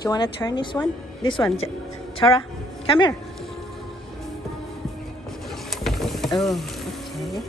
Do you want to turn this one? This one. Tara, come here. Oh, okay.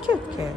Cute, cute.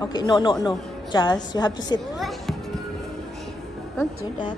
Okay, no, no, no. Just, you have to sit. Don't do that.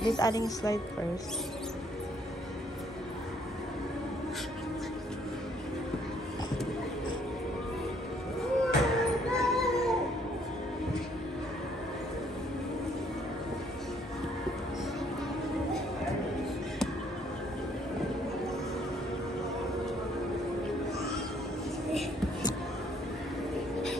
This adding slide first.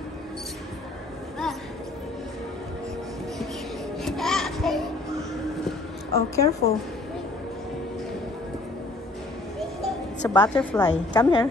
Oh, careful. It's a butterfly. Come here.